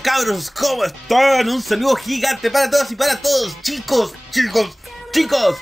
Cabros, ¿cómo están? Un saludo gigante para todos y para todos, chicos, chicos, chicos.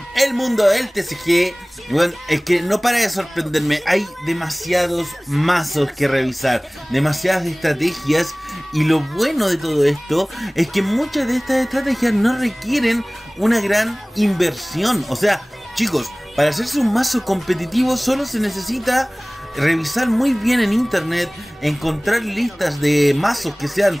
El mundo del TCG, bueno, es que no para de sorprenderme. Hay demasiados mazos que revisar, demasiadas estrategias. Y lo bueno de todo esto es que muchas de estas estrategias no requieren una gran inversión. O sea, chicos, para hacerse un mazo competitivo solo se necesita revisar muy bien en internet, encontrar listas de mazos que sean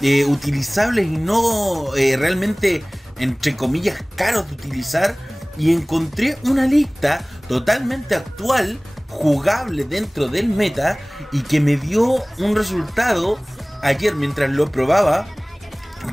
eh, utilizables y no eh, realmente, entre comillas, caros de utilizar. Y encontré una lista totalmente actual, jugable dentro del meta y que me dio un resultado ayer mientras lo probaba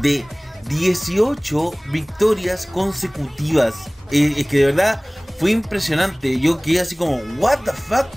de 18 victorias consecutivas. Eh, es que de verdad fue impresionante. Yo quedé así como, ¿What the fuck?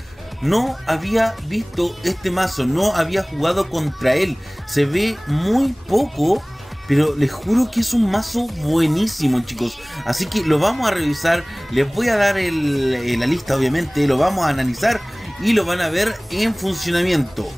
No había visto este mazo, no había jugado contra él. Se ve muy poco, pero les juro que es un mazo buenísimo, chicos. Así que lo vamos a revisar. Les voy a dar el, la lista, obviamente. Lo vamos a analizar y lo van a ver en funcionamiento.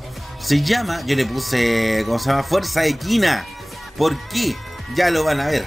Se llama, yo le puse, ¿cómo se llama? Fuerza Equina. ¿Por qué? Ya lo van a ver.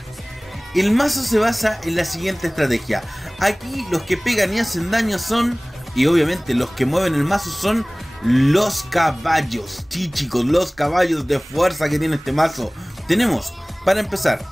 El mazo se basa en la siguiente estrategia. Aquí los que pegan y hacen daño son y obviamente los que mueven el mazo son los caballos. Sí, chicos, los caballos de fuerza que tiene este mazo. Tenemos, para empezar,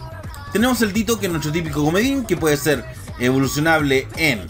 tenemos el Dito, que es nuestro típico comedín, que puede ser evolucionable en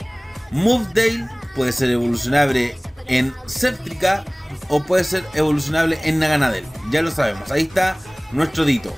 Movedale, puede ser evolucionable en Septrica o puede ser evolucionable en Naganadel. Ya lo sabemos, ahí está nuestro Dito.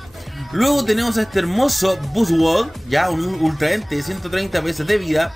Luego tenemos a este hermoso Buzzword, ya un ultra ente de 130 veces de vida,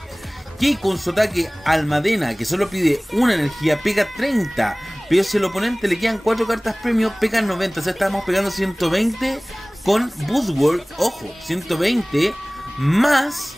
que con su ataque Almadena, que solo pide una energía, pega 30. Pero si al oponente le quedan 4 cartas premio, pega 90. O sea, estamos pegando 120 con Buzzword. Ojo, 120 más.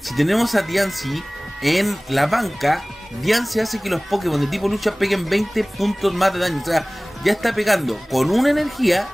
Si tenemos a Diancie en la banca, Diancie hace que los Pokémon de tipo lucha peguen 20 puntos más de daño. O sea, ya está pegando con una energía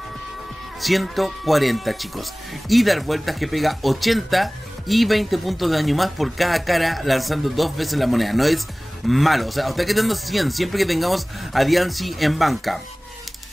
140, chicos. Y dar vueltas que pega 80 y 20 puntos de daño más por cada cara lanzando dos veces la moneda. No es malo, o sea, está quedando 100 siempre que tengamos a Diancie en banca.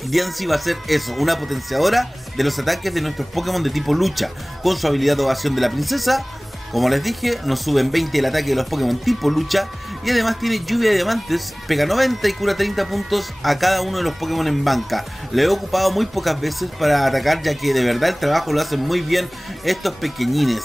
Diancie va a ser eso, una potenciadora de los ataques de nuestros Pokémon de tipo lucha. Con su habilidad de ovación de la princesa, como les dije, nos suben 20 el ataque de los Pokémon tipo lucha. Y además tiene lluvia de diamantes, pega 90 y cura 30 puntos a cada uno de los Pokémon en banca. Lo he ocupado muy pocas veces para atacar ya que de verdad el trabajo lo hacen muy bien estos pequeñines.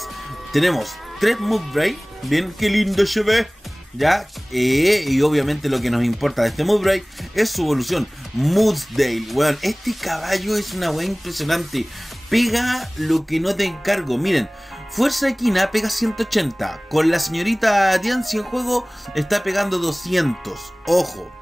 Tenemos tres Moodbray. Bien, qué lindo se ve. ¿Ya? Eh, y obviamente lo que nos importa de este Moodbray es su evolución. Moodsdale, weón. Este caballo es una weá impresionante. Pega lo que no te encargo. Miren, Fuerza Equina pega 180. Con la señorita Diancy en juego está pegando 200. Ojo.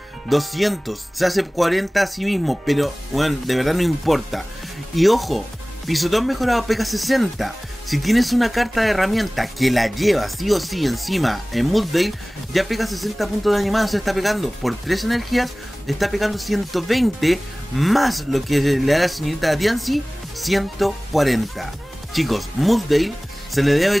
200. Se hace 40 a sí mismo. Pero, bueno, de verdad no importa. Y ojo, Pisotón mejorado pega 60. Si tienes una carta de herramienta que la lleva sí o sí encima en Mooddale, ya pega 60 puntos de daño más. Está pegando por 3 energías, está pegando 120 más lo que le da la señorita Diancy, 140. Chicos, Mooddale se le debe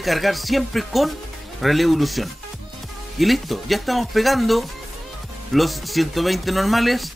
cargar siempre con evolución. Y listo, ya estamos pegando los 120 normales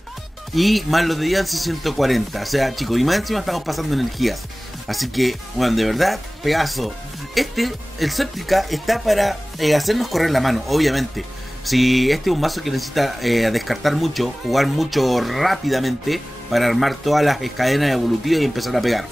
y más los de Yancy 140. O sea, chicos, y más encima estamos pasando energías. Así que, bueno, de verdad, pegazo. Este, el Séptica, está para eh, hacernos correr la mano, obviamente. Si este es un mazo que necesita eh, descartar mucho, jugar mucho rápidamente para armar todas las cadenas evolutivas y empezar a pegar.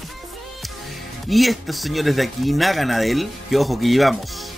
Y estos señores de aquí, Naganadel, que ojo que llevamos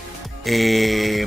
eh,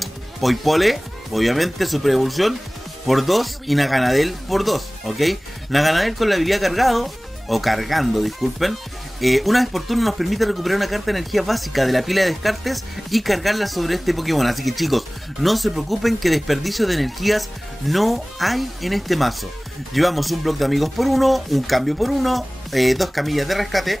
Poipole, obviamente, super evolución, por 2 y Naganadel por 2, ¿ok? Naganadel con la habilidad cargado, o cargando, disculpen, eh, una vez por turno nos permite recuperar una carta de energía básica de la pila de descartes y cargarla sobre este Pokémon. Así que chicos, no se preocupen que desperdicio de energías no hay en este mazo. Llevamos un bloque de amigos por uno, un cambio por uno, eh, dos camillas de rescate,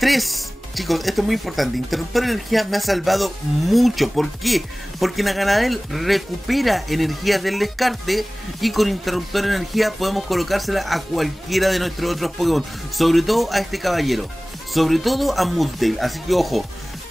tres Chicos, esto es muy importante. Interruptor de energía me ha salvado mucho. ¿Por qué? Porque Naganadel recupera energía del descarte y con interruptor de energía podemos colocársela a cualquiera de nuestros otros Pokémon. Sobre todo a este caballero. Sobre todo a Moodtail. Así que ojo,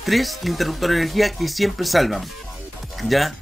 tres interruptor de energía que siempre salvan. Ya,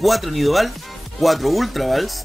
cuatro Nidoval, cuatro Ultra Balls,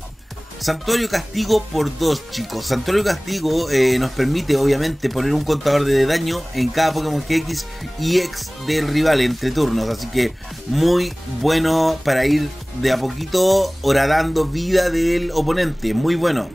Santuario Castigo por 2, chicos. Santuario Castigo eh, nos permite, obviamente, poner un contador de daño en cada Pokémon X y X del rival entre turnos. Así que muy bueno para ir de a poquito horadando vida del oponente. Muy bueno.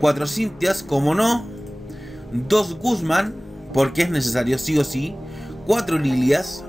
4 Cintias, como no. 2 Guzman, porque es necesario, sí o sí. 4 Lilias.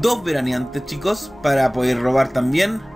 2 Veraneantes, chicos, para poder robar también.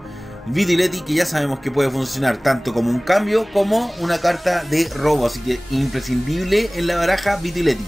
Vitileti que ya sabemos que puede funcionar tanto como un cambio como una carta de robo, así que imprescindible en la baraja Vitileti.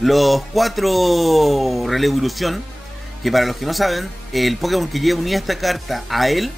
Los cuatro relevo ilusión, que para los que no saben, el Pokémon que lleva unida esta carta a él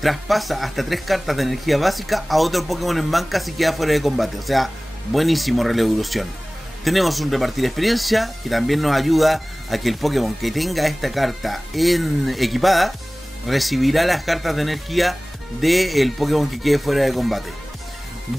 traspasa hasta tres cartas de energía básica a otro Pokémon en banca si queda fuera de combate. O sea, buenísimo relevo evolución. Tenemos un repartir experiencia que también nos ayuda a que el Pokémon que tenga esta carta equipada recibirá las cartas de energía del Pokémon que quede fuera de combate.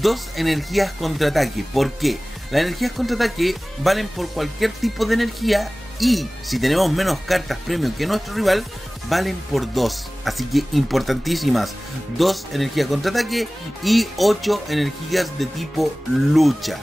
Dos energías contraataque. ¿Por qué? Las energías contraataque valen por cualquier tipo de energía y si tenemos menos cartas premium que nuestro rival, valen por dos. Así que importantísimas. Dos energías contraataque y ocho energías de tipo lucha.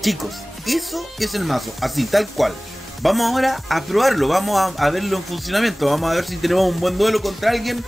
Chicos, eso es el mazo. Así, tal cual. Vamos ahora a probarlo, vamos a, verlo en funcionamiento, vamos a ver si tenemos un buen duelo contra alguien.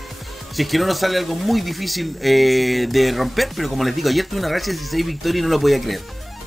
Si es que no nos sale algo muy difícil eh, de romper, pero como les digo, ayer tuve una racha de 16 victorias y no lo podía creer.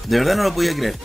De verdad no lo podía creer.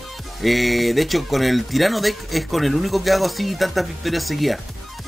Eh, de hecho, con el Tirano Deck es con el único que hago así tantas victorias seguidas.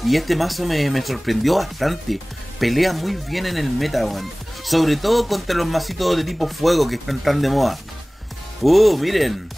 Y este mazo me, sorprendió bastante. Pelea muy bien en el meta, weón. Sobre todo contra los masitos de tipo fuego que están tan de moda. Uh, miren.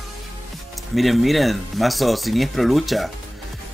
Miren, miren, mazo siniestro lucha.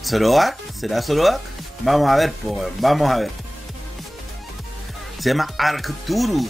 ¿Zoroark? ¿Será Zoroark? Vamos a ver, pues, vamos a ver. Se llama Arcturus.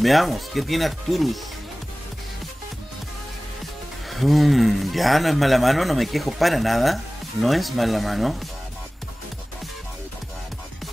Veamos, ¿qué tiene Arcturus? Hmm, ya no es mala mano, no me quejo para nada. No es mala mano.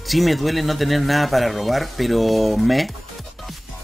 Sí me duele no tener nada para robar, pero me.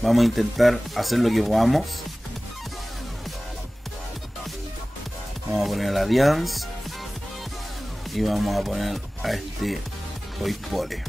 Vamos a intentar hacer lo que podamos. Vamos a poner a Diance. Y vamos a poner a este Poipole.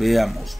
Veamos.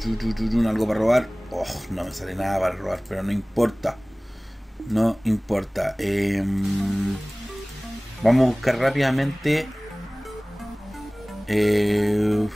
algo para robar. Oh, no me sale nada para robar, pero no importa. No importa. Em, vamos a buscar rápidamente eh,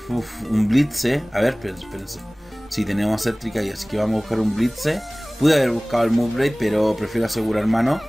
un Blitze. A ver, espérense. Si sí, tenemos Cétrica y así que vamos a buscar un Blitze. Pude haber buscado el Move pero prefiero asegurar mano.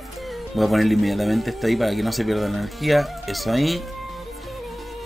Voy a ponerle inmediatamente esto ahí para que no se pierda la energía. Eso ahí.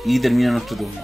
Y termina nuestro turno.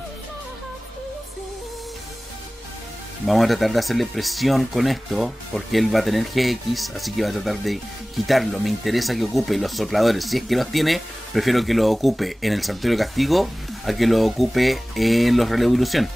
Vamos a tratar de hacerle presión con esto, porque él va a tener GX, así que va a tratar de quitarlo. Me interesa que ocupe los sopladores. Si es que los tiene, prefiero que lo ocupe en el santuario castigo a que lo ocupe en los relevo ilusión.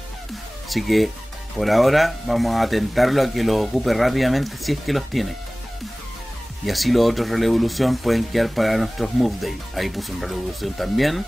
Así que por ahora vamos a tentarlo a que lo ocupe rápidamente si es que los tiene. Y así los otros Revolución pueden quedar para nuestros Move Day. Ahí puse un Revolución también.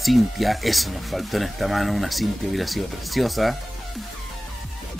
Cintia, eso nos faltó en esta mano. Una Cintia hubiera sido preciosa.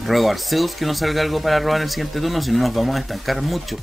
Ruego a Arceus que nos salga algo para robar en el siguiente turno, si no nos vamos a estancar mucho.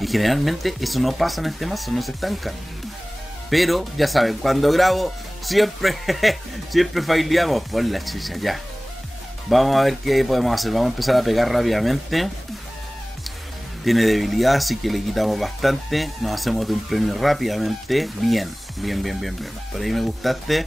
Y generalmente eso no pasa en este mazo, no se estanca. Pero ya saben, cuando grabo siempre, siempre faileamos por la chicha ya. Vamos a ver qué podemos hacer. Vamos a empezar a pegar rápidamente. Tiene debilidad, así que le quitamos bastante. Nos hacemos de un premio rápidamente. Bien, bien, bien, bien, bien. Por ahí me gustaste.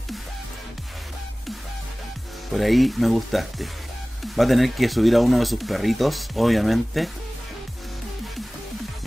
Por ahí me gustaste. Va a tener que subir a uno de sus perritos, obviamente.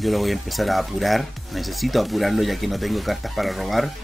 Yo lo voy a empezar a apurar. Necesito apurarlo ya que no tengo cartas para robar.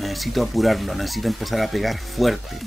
Necesito apurarlo, necesito empezar a pegar fuerte.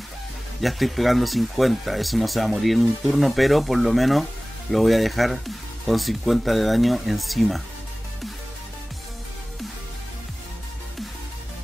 Ya estoy pegando 50, eso no se va a morir en un turno, pero por lo menos lo voy a dejar con 50 de daño encima.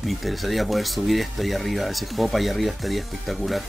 Me interesaría poder subir esto ahí arriba, ese hop ahí arriba estaría espectacular.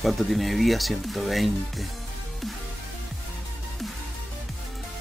¿Cuánto tiene de vida? 120.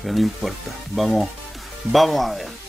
Pero no importa. Vamos, vamos a ver.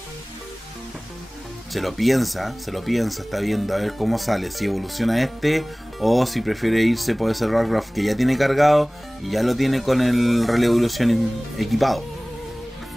Se lo piensa, se lo piensa, está viendo a ver cómo sale. Si evoluciona este o si prefiere irse por ese Rockruff que ya tiene cargado y ya lo tiene con el Relay Evolución equipado.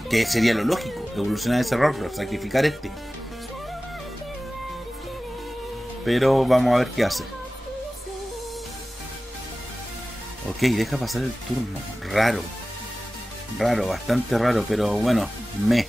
Que sería lo lógico, evolucionar ese Rockruff, sacrificar este. Pero vamos a ver qué hace. Ok, deja pasar el turno. Raro. Raro, bastante raro, pero bueno, me.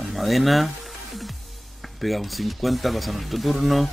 Almadena. Pega un 50, pasa nuestro turno.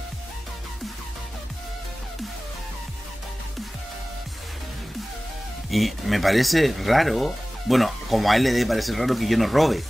Y me parece raro, bueno, como a él le debe parecer raro que yo no robe.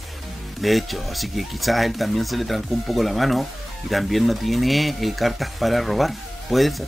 De hecho, así que quizás a él también se le trancó un poco la mano y también no tiene eh, cartas para robar. Puede ser.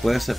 Puede ser.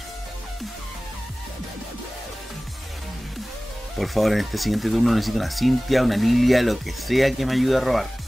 Por favor, en este siguiente turno necesito una Cintia, una Lilia, lo que sea que me ayude a robar.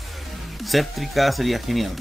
Séptrica sería genial.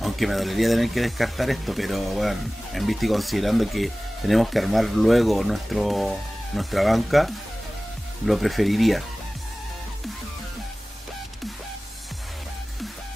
Aunque me dolería tener que descartar esto, pero bueno, en vista y considerando que tenemos que armar luego nuestro nuestra banca, lo preferiría.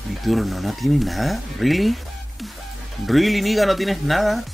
Mi turno, ¿no tiene nada? ¿Really? ¿Really, Niga, no tienes nada?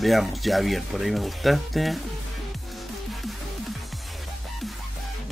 Veamos, ya bien, por ahí me gustaste.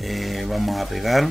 Eh, vamos a pegar.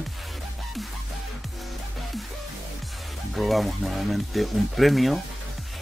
Robamos nuevamente un premio.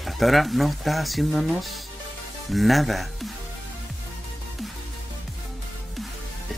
Hasta ahora no está haciéndonos nada.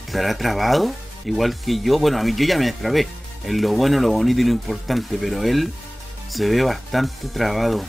¿Estará trabado? Igual que yo. Bueno, a mí yo ya me destrabé. En lo bueno, lo bonito y lo importante. Pero él se ve bastante trabado.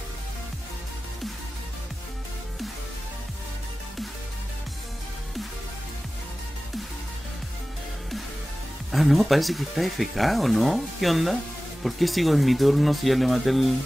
Ah, no, parece que está FK, ¿o no? ¿Qué onda? ¿Por qué sigo en mi turno si ya le maté el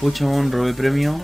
Puchamón, robé premio?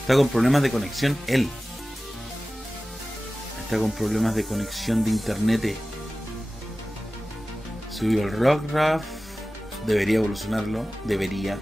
Está con problemas de conexión él. Está con problemas de conexión de internet. Subió el Rockraft. Debería evolucionarlo. Debería.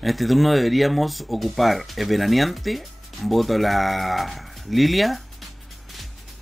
En este turno deberíamos ocupar el veraneante. Voto a la Lilia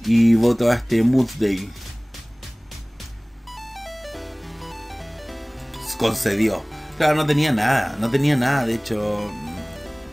y voto a este Moodsdale. Concedió. Claro, no tenía nada, no tenía nada, de hecho,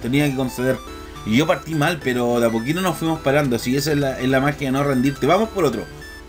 tenía que conceder. Y yo partí mal, pero de a poquito nos fuimos parando, así esa es la, es la magia de no rendirte. Vamos por otro,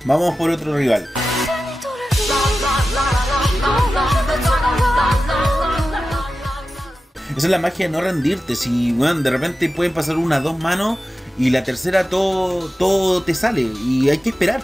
vamos por otro rival. Esa es la magia de no rendirte. Si, bueno, de repente pueden pasar una, dos manos y la tercera todo, todo te sale. Y hay que esperar.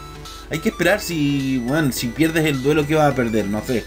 Hay que esperar si, bueno, si pierdes el duelo que vas a perder, no sé.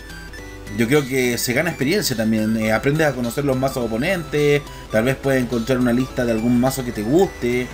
Yo creo que se gana experiencia también. Eh, aprendes a conocer los mazos oponentes. Tal vez puedes encontrar una lista de algún mazo que te guste.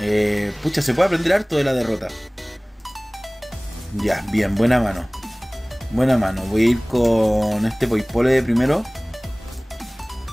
Eh, pucha, se puede aprender harto de la derrota. Ya, bien, buena mano. Buena mano. Voy a ir con este Poipole primero.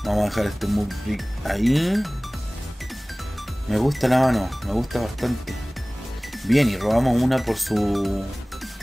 Vamos a dejar este move ahí. Me gusta la mano, me gusta bastante. Bien, y robamos una por su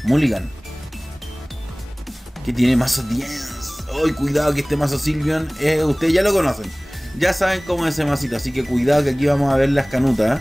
Mulligan. Que tiene mazo 10. ¡Ay, cuidado que este mazo Silvion! Eh, ustedes ya lo conocen. Ya saben cómo es ese masito, así que cuidado que aquí vamos a ver las canutas.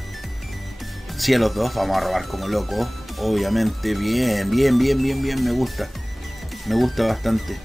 Sí, a los dos vamos a robar como locos. Obviamente, bien, bien, bien, bien, bien, me gusta. Me gusta bastante.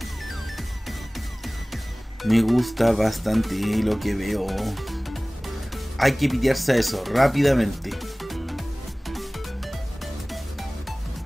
Me gusta bastante lo que veo. Hay que pitearse a eso rápidamente.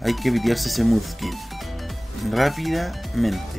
Hay que pitearse ese Muskin rápidamente.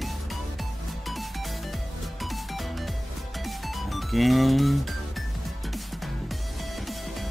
Ok.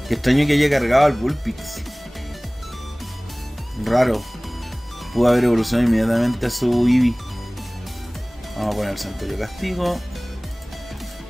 Extraño que haya cargado al Bullpix. Raro. Pudo haber evolucionado inmediatamente a su Eevee. Vamos a poner el Santuario Castigo.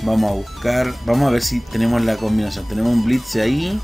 Vamos a buscar. Vamos a ver si tenemos la combinación. Tenemos un Blitz ahí.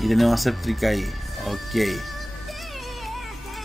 Y tenemos a Septric ahí. Ok.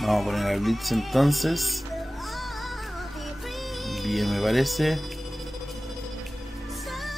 Vamos a poner al Blitz entonces. Bien, me parece.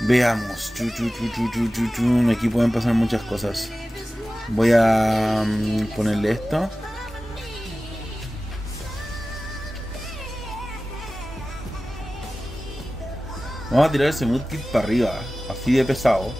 Veamos. Aquí pueden pasar muchas cosas. Voy a mm, ponerle esto. Vamos a tirar ese Mudkip para arriba, así de pesado.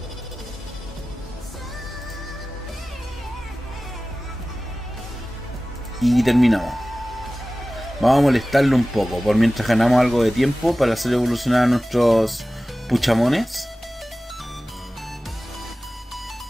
Y terminamos. Vamos a molestarlo un poco, por mientras ganamos algo de tiempo para hacer evolucionar a nuestros puchamones.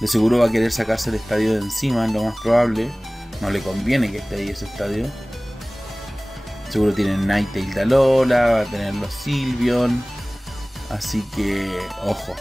De seguro va a querer sacarse el estadio de encima, es lo más probable. No le conviene que esté ahí ese estadio. Seguro tiene Ninetale Alola, va a tener los Silvion. Así que, ojo.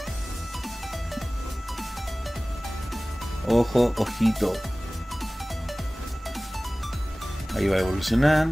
Ojo, ojito. Ahí va a evolucionar.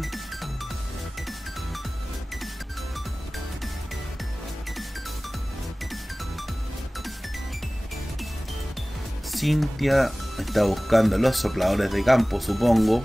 Cintia está buscando los sopladores de campo, supongo.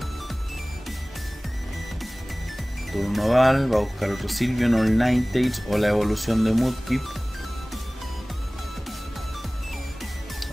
Turno Val, va a buscar otro Sylveon o Ninetales o la evolución de Mudkip.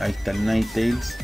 Ahí está el Ninetales.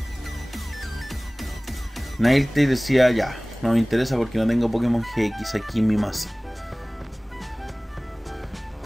Ninetales decía ya, no me interesa porque no tengo Pokémon GX aquí en mi masa.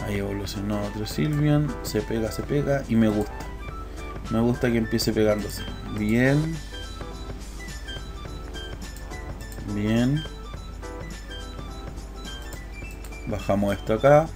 Ahí evolucionó otro Sylveon, se pega, se pega y me gusta. Me gusta que empiece pegándose. Bien. Bien. Bajamos esto acá.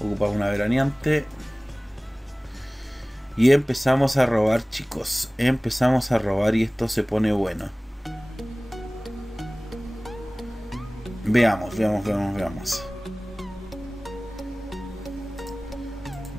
Ocupamos una veraneante. Y empezamos a robar, chicos. Empezamos a robar y esto se pone bueno. Veamos, veamos, veamos, veamos.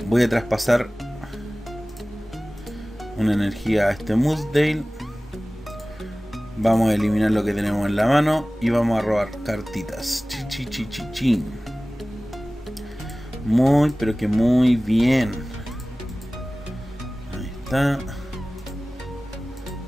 Voy a traspasar una energía a este Moosdale. Vamos a eliminar lo que tenemos en la mano y vamos a robar cartitas. Chi, Muy, pero que muy bien. Ahí está.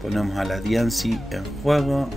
Ponemos a la Diancy en juego.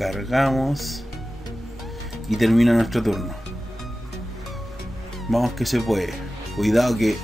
Cargamos. Y termina nuestro turno. Vamos que se puede. Cuidado que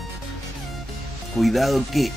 cuidado que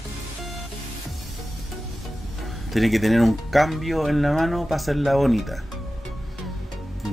tiene que tener un cambio en la mano para hacerla bonita.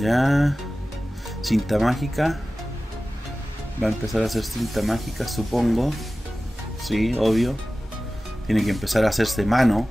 Ya. Cinta mágica. Va a empezar a hacer cinta mágica, supongo. Sí, obvio. Tiene que empezar a hacerse mano.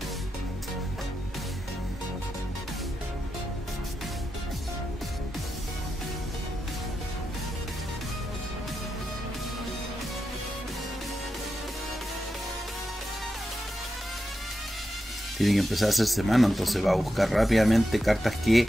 Tiene que empezar a hacerse mano, entonces va a buscar rápidamente cartas que...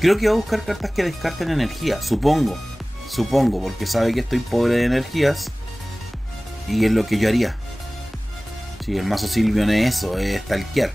Creo que va a buscar cartas que descarten energía, supongo. Supongo, porque sabe que estoy pobre de energías. Y es lo que yo haría. Si el mazo Silvion es eso, es stalkear.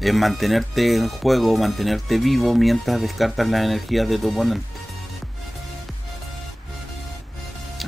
Es mantenerte en juego, mantenerte vivo mientras descartas las energías de tu oponente.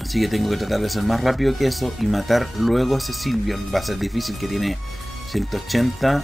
Así que tengo que tratar de ser más rápido que eso y matar luego a ese Silvion. Va a ser difícil que tiene 180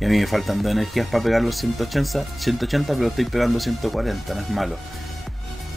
y a mí me faltan dos energías para pegar los 180, 180 pero estoy pegando 140, no es malo.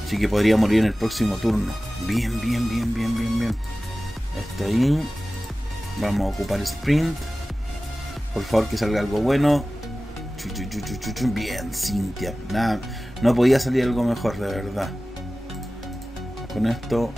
Así que podría morir en el próximo turno. Bien, bien, bien, bien, bien, bien. Está ahí. Vamos a ocupar sprint. Por favor que salga algo bueno. Bien, Cintia. Nada, no podía salir algo mejor, de verdad. Con esto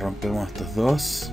rompemos estos dos.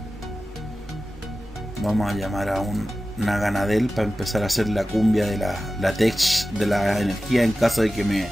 Vamos a llamar a un una ganadel para empezar a hacer la cumbia de la, la tech de la energía en caso de que me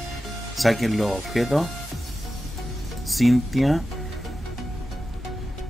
saquen los objetos. Cintia.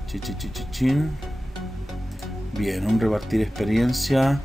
Chichichichichin. Bien, un repartir experiencia.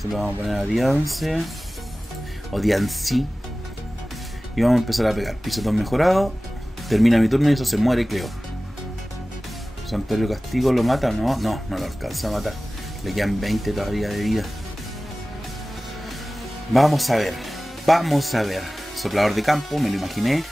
Se lo vamos a poner a Diance. O Diancy. Y vamos a empezar a pegar. Piso 2 mejorado. Termina mi turno y eso se muere, creo. Santuario Castigo lo mata, no, no, no lo alcanza a matar. Le quedan 20 todavía de vida. Vamos a ver. Vamos a ver. Soplador de campo, me lo imaginé.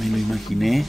Me lo imaginé.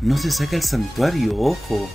No se saca el santuario, ojo.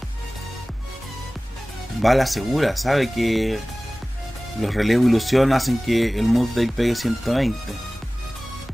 Va la segura, sabe que los relevo ilusión hacen que el Moodale pegue 120.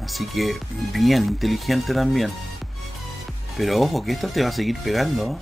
Así que bien, inteligente también. Pero ojo, que esto te va a seguir pegando.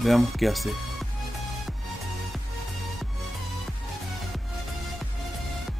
Veamos qué hace.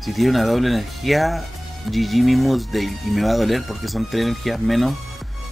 Si tiene una doble energía, GG mi Moosdale. Y me va a doler porque son tres energías menos.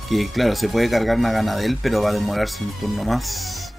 Que claro, se puede cargar una gana de él, pero va a demorarse un turno más.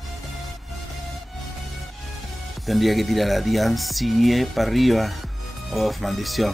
Tendría que tirar a Diancie para arriba. Oh, maldición.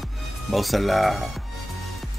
Va a usar la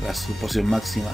la suposición máxima.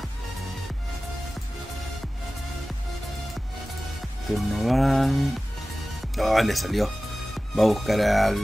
Turno van. Oh, le salió. Va a buscar al,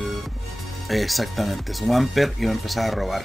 Exactamente, su Wamper y va a empezar a robar.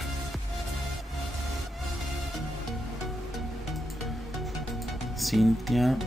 Cintia.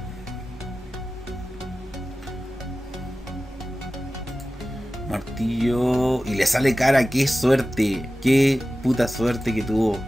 Martillo. Y le sale cara. ¡Qué suerte! ¡Qué puta suerte que tuvo!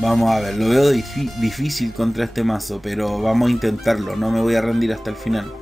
Vamos a ver, lo veo difícil contra este mazo, pero vamos a intentarlo, no me voy a rendir hasta el final.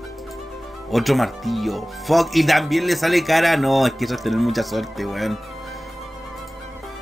Otro martillo, fuck, y también le sale cara, no, es que eso es tener mucha suerte, weón.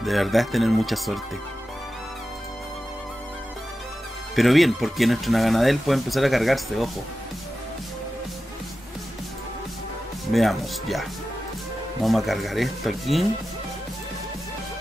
De verdad es tener mucha suerte. Pero bien, porque nuestro Naganadel puede empezar a cargarse, ojo. Veamos, ya. Vamos a cargar esto aquí.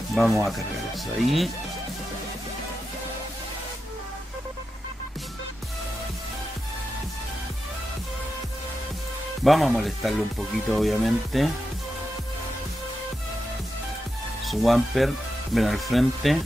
Vamos a cargar eso ahí. Vamos a molestarle un poquito, obviamente. Su Wamper, ven al frente.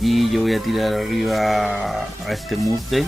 Y yo voy a tirar arriba a este Musday.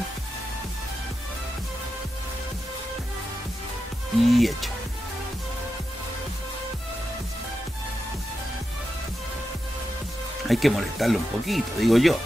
Y hecho. Hay que molestarlo un poquito, digo yo.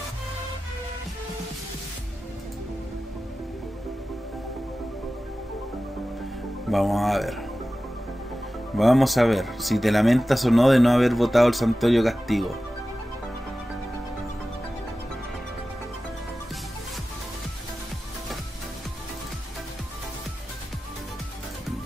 Vamos a ver si te lamentas o no de no haber votado el santuario castigo.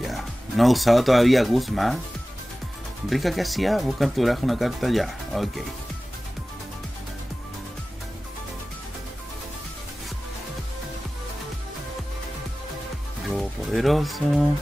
Ya. No ha usado todavía Guzma. Rica, ¿qué hacía? Busca en tu brazo una carta ya. Ok. Robo poderoso.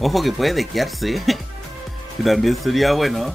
Ojo que puede dequearse. que también sería bueno.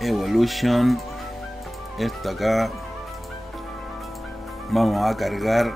Evolution. Esto acá. Vamos a cargar.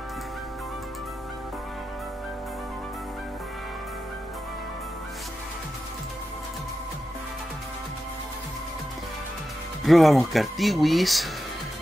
Robamos Cartiwis.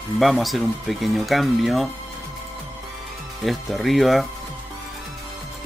Vamos a hacer un pequeño cambio. Esto arriba.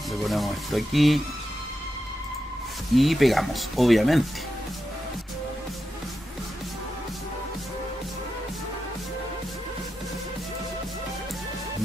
Le ponemos esto aquí. Y pegamos, obviamente.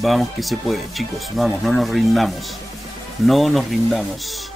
Vamos que se puede, chicos. Vamos, no nos rindamos. No nos rindamos.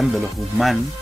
Está buscando los Guzmán.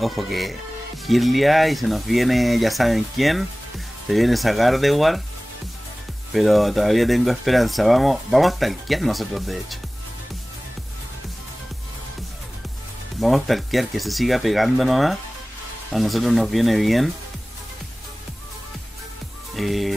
Ojo que Kirlia y se nos viene, ya saben quién. Se viene esa Gardevoir. Pero todavía tengo esperanza. Vamos, vamos a talquear nosotros de hecho. Vamos a talquear, que se siga pegando nomás. A nosotros nos viene bien. Eh,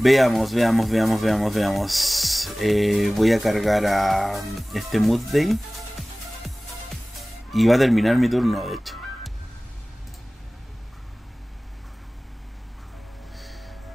veamos, veamos, veamos, veamos, veamos. Eh, voy a cargar a este Mood Day. Y va a terminar mi turno, de hecho.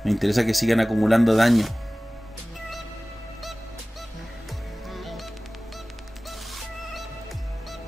Me interesa que sigan acumulando daño.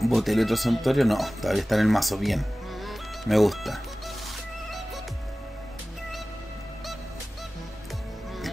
Bote el otro santuario, no, todavía está en el mazo, bien. Me gusta.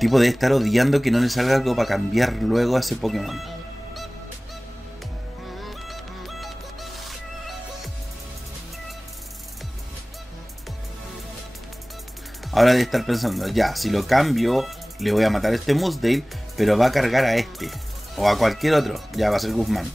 Tipo debe estar odiando que no le salga algo para cambiar luego a ese Pokémon. Ahora debe estar pensando, ya, si lo cambio, le voy a matar a este Musdale, pero va a cargar a este. O a cualquier otro. Ya va a ser Guzmán.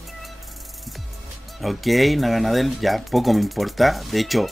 Ok, Naganadel, ya, poco me importa. De hecho,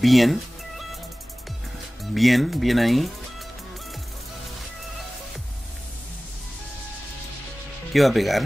bien. Bien, bien ahí. ¿Qué va a pegar?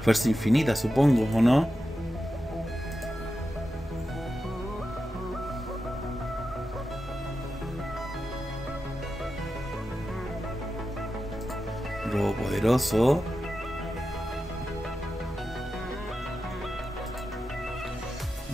Fuerza infinita, supongo, ¿o no? Robo poderoso.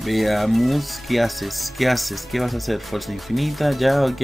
Veamos qué haces, qué haces, qué vas a hacer. Fuerza infinita, ya, ok.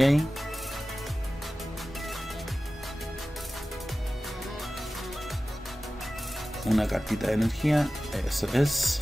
Una cartita de energía, eso es.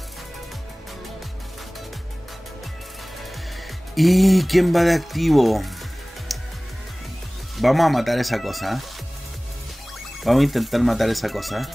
¿Y quién va de activo? Vamos a matar esa cosa. Vamos a intentar matar esa cosa.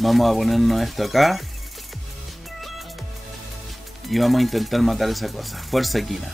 Vamos a ponernos esto acá. Y vamos a intentar matar esa cosa. Fuerza equina.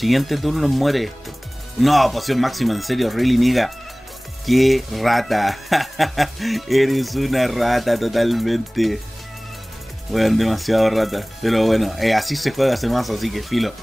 Siguiente turno muere esto. No, poción máxima, en serio, really niga. Qué rata. Eres una rata totalmente. Bueno, demasiado rata. Pero bueno, eh, así se juega hace más, así que filo.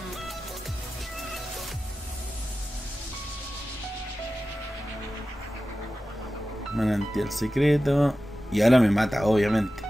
Manantial secreto. Y ahora me mata, obviamente.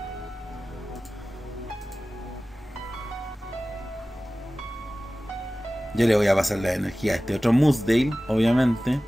Yo le voy a pasar la energía a este otro Moosdale, obviamente.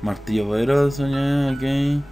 Martillo poderoso, ya, ok.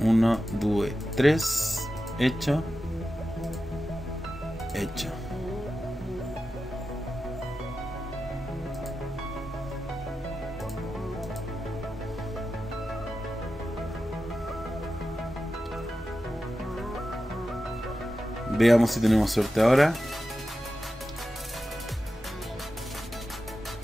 Uno, dos, tres. Hecho. Hecho. Veamos si tenemos suerte ahora.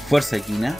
Fuerza equina.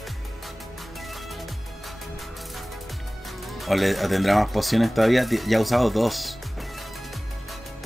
O, le, tendrá más pociones todavía. Ya ha usado dos.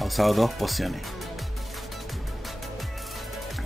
Ha usado dos pociones.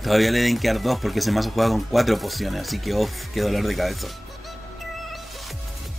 Todavía le deben quedar dos porque ese mazo juega con cuatro pociones. Así que, uff, qué dolor de cabeza.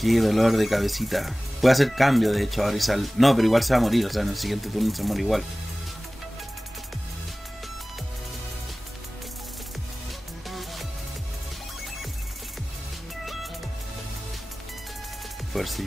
Qué dolor de cabecita. Puede hacer cambio, de hecho, ahora sal... No, pero igual se va a morir. O sea, en el siguiente turno se muere igual.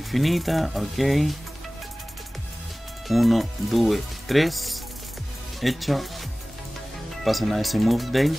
Infinita, ok. 1, 2, 3. Hecho. Pasan a ese move day.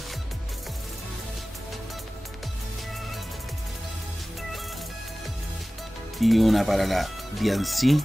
Y una para la DNC.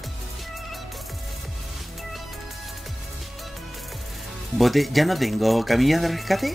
Bote, ya no tengo camillas de rescate.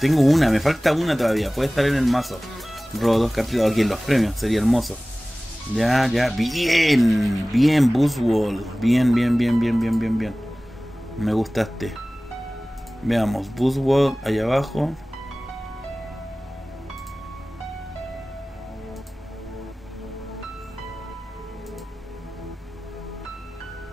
Tengo una, me falta una todavía. Puede estar en el mazo. Robo dos cartitas aquí en los premios, sería hermoso. Ya, ya, bien, bien, Buzzwall. Bien, bien, bien, bien, bien, bien, bien. Me gustaste. Veamos, Buzzwall ahí abajo.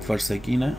Fuerza equina.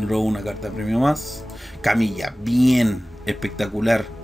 Robo una carta premio más. Camilla, bien, espectacular.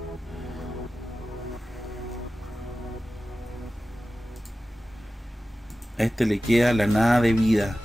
A este le queda la nada de vida.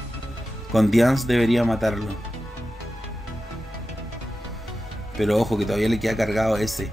Con Dians debería matarlo. Pero ojo que todavía le queda cargado ese.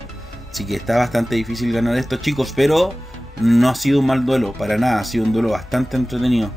Así que está bastante difícil ganar estos chicos. Pero no ha sido un mal duelo. Para nada. Ha sido un duelo bastante entretenido.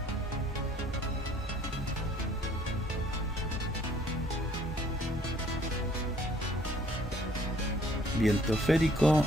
Viento férico.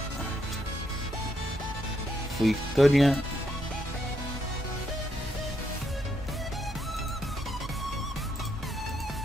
Fue historia.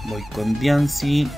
Voy con Diancy.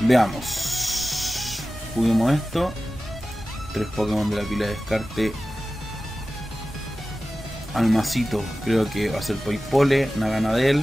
Veamos. Juguemos esto. Tres Pokémon de la pila de descarte Almacito, creo que va a ser Poipole, Naganadel.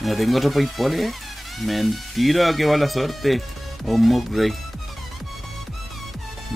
¿No tengo otro Poipole? Mentira, que va la suerte. O un Mugray.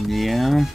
Ya.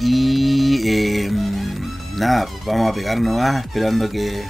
Y em, nada, pues vamos a pegar nomás, esperando que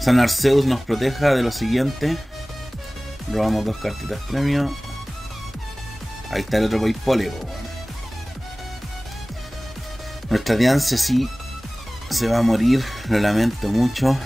San Arceus nos proteja de lo siguiente. Robamos dos cartitas premio. Ahí está el otro Boypole, Nuestra Diance sí se va a morir, lo lamento mucho.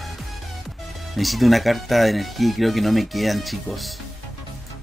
Necesito una carta de energía y creo que no me quedan, chicos.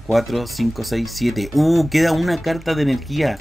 4, 5, 6, 7. Uh, queda una carta de energía.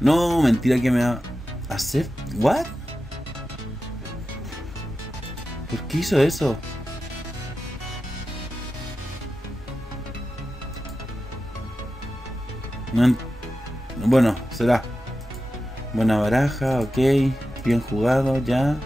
No, mentira que me va a hacer. ¿What? ¿Por qué hizo eso? bueno, será. Buena baraja, ok. Bien jugado, ya.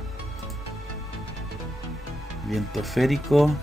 Viento férico.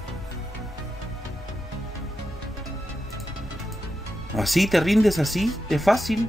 ¿Así te rindes así? ¿De fácil?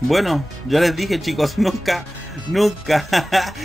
Bueno, ya les dije chicos, nunca, nunca,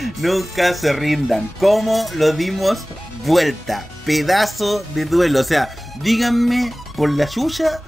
nunca se rindan. ¿Cómo lo dimos vuelta? Pedazo de duelo. O sea, díganme por la suya.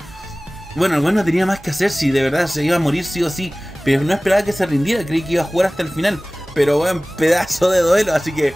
Bueno, el bueno no tenía más que hacer si de verdad se iba a morir sí o sí. Pero no esperaba que se rindiera, creí que iba a jugar hasta el final. Pero bueno, pedazo de duelo. Así que,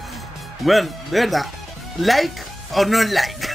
bueno, de verdad, like o no like.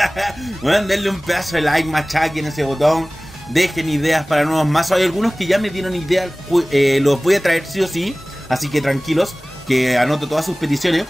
bueno, denle un pedazo de like, machaquen ese botón dejen ideas para nuevos mazos. Hay algunos que ya me dieron ideas, eh, los voy a traer sí o sí, así que tranquilos, que anoto todas sus peticiones.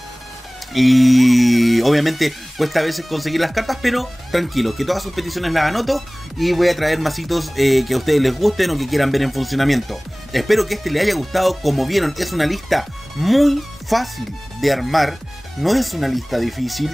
Y obviamente cuesta a veces conseguir las cartas, pero tranquilo, que todas sus peticiones las anoto y voy a traer masitos eh, que a ustedes les gusten o que quieran ver en funcionamiento. Espero que este les haya gustado. Como vieron, es una lista muy fácil de armar. No es una lista difícil.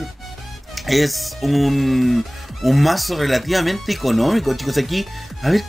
Es un, un mazo relativamente económico, chicos. Aquí a ver,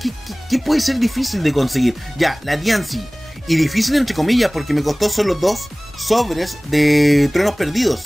¿qué, puede ser difícil de conseguir? Ya, la Diancy. Y difícil entre comillas porque me costó solo dos sobres de truenos perdidos.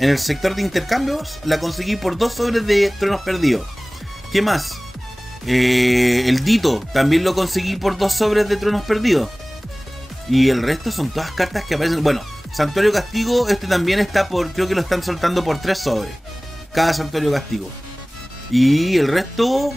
En el sector de intercambios la conseguí por dos sobres de truenos perdidos. ¿Qué más? Eh, el Dito también lo conseguí por dos sobres de truenos perdidos. Y el resto son todas cartas que aparecen. Bueno, Santuario Castigo, este también está por. Creo que lo están soltando por tres sobres. Cada Santuario Castigo. Y el resto,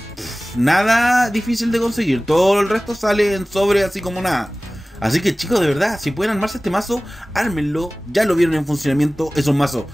nada difícil de conseguir. Todo el resto sale en sobre así como nada. Así que chicos, de verdad, si pueden armarse este mazo, ármenlo. Ya lo vieron en funcionamiento. Es un mazo.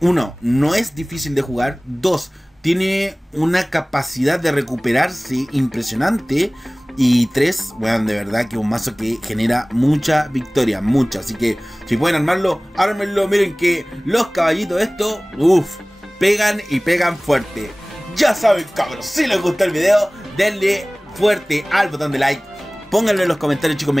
Uno, no es difícil de jugar. Dos, tiene una capacidad de recuperarse impresionante. Y tres, bueno, de verdad que es un mazo que genera mucha victoria, mucha. Así que si pueden armarlo, ármenlo. Miren que los caballitos esto, uff, pegan y pegan fuerte. Ya saben, cabros, si les gustó el video, denle fuerte al botón de like. Pónganlo en los comentarios, chicos. Me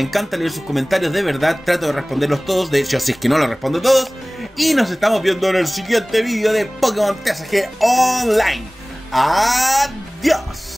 encanta leer sus comentarios, de verdad. Trato de responderlos todos. De hecho, si es que no los respondo todos. Y nos estamos viendo en el siguiente vídeo de Pokémon TCG Online. Adiós.